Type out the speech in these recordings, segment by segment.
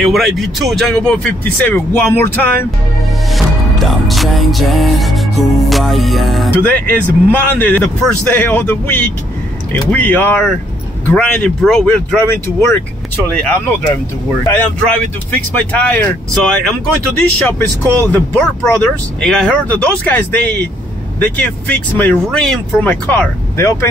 Hey, what I be too, Jungle Boy 57, one more time. I'm changing who I am. Today is Monday, the first day of the week, and we are grinding, bro. We're driving to work. Actually, I'm not driving to work. I am driving to fix my tire. So I am going to this shop. It's called the Burt Brothers, and I heard that those guys they they can fix my rim for my car. They open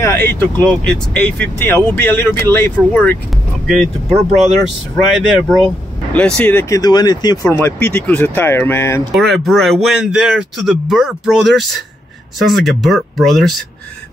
at 8 o'clock. It's 8.15. I will be a little bit late for work. I'm getting to Burt Brothers right there, bro. Let's see if they can do anything for my PT Cruiser tire, man. All right, bro, I went there to the Burt Brothers. Sounds like a Burt Brothers.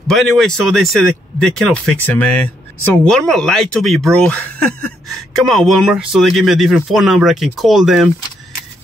But anyway, so they said they, they cannot fix it, man. So Walmart lied to me, bro. Come on, Walmart. So they gave me a different phone number. I can call them.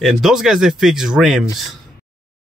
And those guys, they fix rims.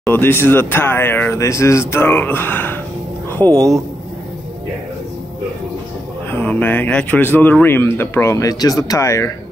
So this is the tire. This is the hole. Oh man, actually it's not the rim the problem. It's just the tire.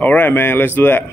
All right, man, let's do that.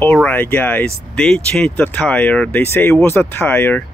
All right, guys, they changed the tire. They say it was the tire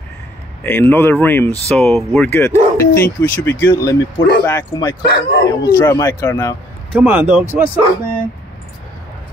and not the rim, so we're good. I think we should be good. Let me put it back on my car and we'll drive my car now. Come on, dogs. What's up, man?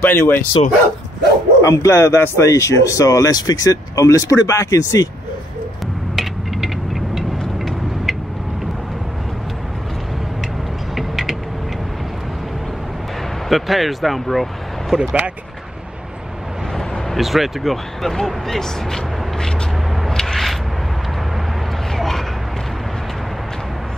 But anyway, so I'm glad that's the issue. So let's fix it. Um, let's put it back and see. The tire's down, bro. Put it back. It's ready to go. Move this.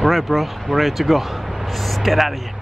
All right, bro, we're ready to go. Let's get out of here.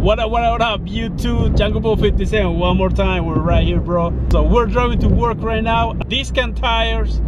What up, what up, what up, YouTube? Jungle Boy 57, one more time, we're right here, bro. So we're driving to work right now. These can tires,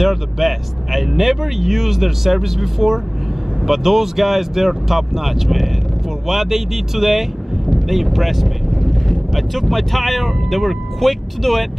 they're the best. I never used their service before, but those guys, they're top notch, man. For what they did today, they impressed me. I took my tire, they were quick to do it,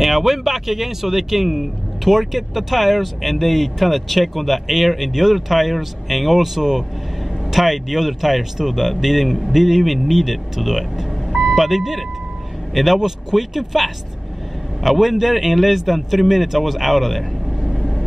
and I went back again so they can torque it the tires and they kind of check on the air in the other tires and also tie the other tires too that they didn't didn't even need it to do it but they did it and that was quick and fast i went there in less than three minutes i was out of there.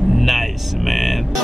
Nice man.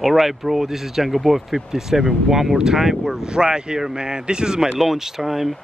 All right bro this is jungle boy 57 one more time we're right here man. This is my launch time.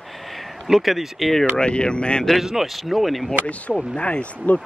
Look at this area right here man. There's no snow anymore. It's so nice. Look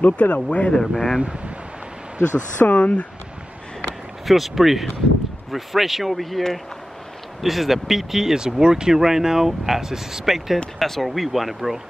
look at the weather man. There's the sun. Feels pretty refreshing over here this is the pt is working right now as is expected. That's what we wanted bro.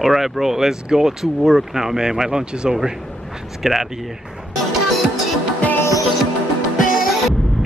All right bro let's go to work now man. My lunch is over. Let's get out of here.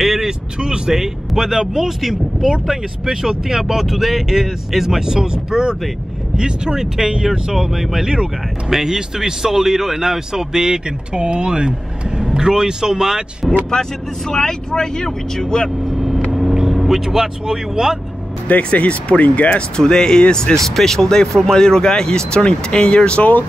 It is Tuesday, but the most important special thing about today is is my son's birthday. He's turning 10 years old, man, my little guy. Man, he used to be so little and now he's so big and tall and growing so much. We're passing this light right here, which is what which what's what we want. They say he's putting gas. Today is a special day for my little guy. He's turning 10 years old.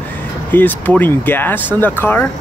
He's putting gas in the car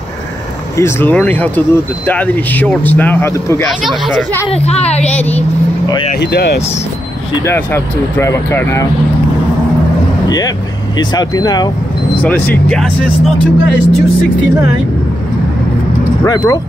He's learning how to do the daddy shorts now, how to put gas in the car. I know how to drive a car already. Oh yeah, he does. She does have to drive a car now. Yep, he's helping now. So let's see, gas is not too bad, it's 269. Right, bro?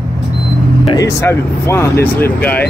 Yeah, he's having fun, this little guy.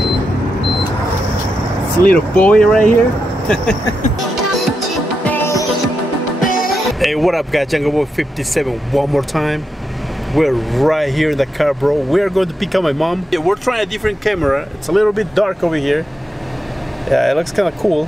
This little boy right here. hey, what up guys, Jungle Boy 57 one more time we're right here in the car bro we're going to pick up my mom yeah, we're trying a different camera it's a little bit dark over here yeah it looks kind of cool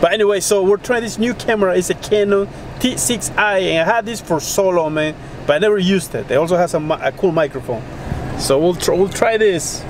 but anyway so we're trying this new camera. It's a Canon T6i and I had this for so long man but I never used it. It also has a, a cool microphone. So we'll, tr we'll try this.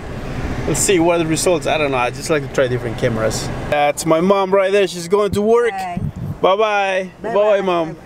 Let's see what are the results I don't know I just like to try different cameras. That's my mom right there she's going to work. Bye. Bye bye, bye, bye mom.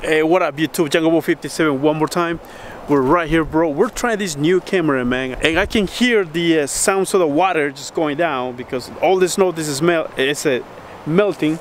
Hey, what up YouTube? Jungle Boy 57 one more time. We're right here, bro. We're trying this new camera, man. And I can hear the uh, sounds of the water just going down because all the snow, this is mel it's uh, melting.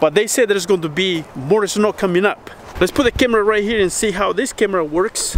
But they said there's going to be more snow coming up. Let's put the camera right here and see how this camera works.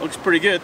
Looks pretty good.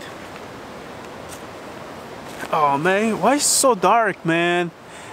Oh man, why is so dark, man?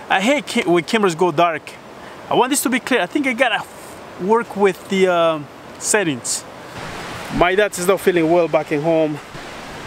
I hate ca when cameras go dark. I want this to be clear. I think I gotta work with the uh, settings. My dad is not feeling well back in home.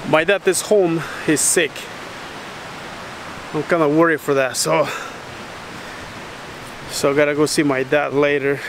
My dad is home, he's sick. I'm kind of worried for that, so so I gotta go see my dad later.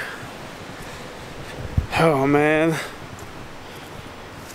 Oh man,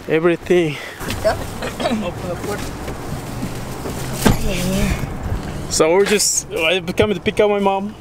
everything. So we're just I'm coming to pick up my mom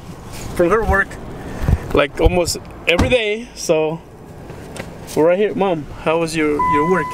from her work, like almost every day. So we're right here, mom. How was your your work?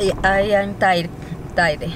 I am tired. Tired.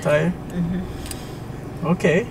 Tired. Okay.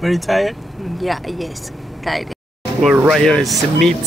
Very tired. Yeah, yes, tired. Well, right here is meet.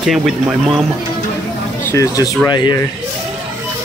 Came with my mom. She's just right here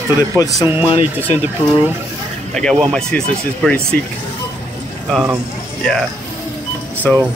So they put some money to send to Peru. I got one of my sisters. She's pretty sick. Um, yeah. So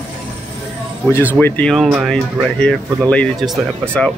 we're just waiting online right here for the lady just to help us out.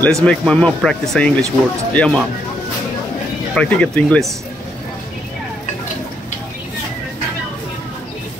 Let's make my mom practice English words. Yeah, mom. Practica tu inglés.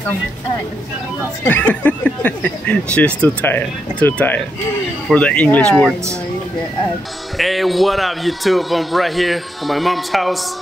She's too tired. Too tired for the English words. Hey, what up, YouTube? I'm right here at my mom's house.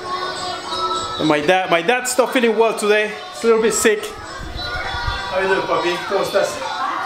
And my dad, my dad's not feeling well today. He's a little bit sick. How you doing, papi? ¿Cómo estás?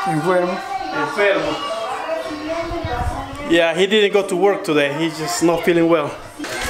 Enfermo. Enfermo. Yeah, he didn't go to work today. He's just not feeling well.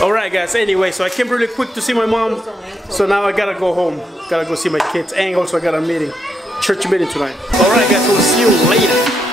All right, guys. Anyway, so I came really quick to see my mom. So now I gotta go home. Gotta go see my kids, and also I got a meeting, church meeting tonight. All right, guys. We'll see you later.